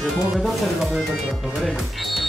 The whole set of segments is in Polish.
semplice, come vedete arriva a vedere il tratto,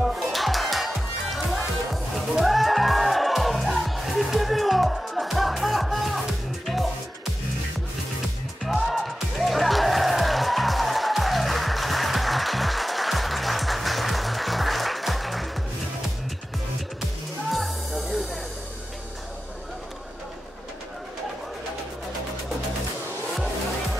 어.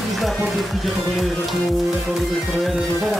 Decyzja po gdzie pokonuje rzeczu rekordu, to jest 1 do 0.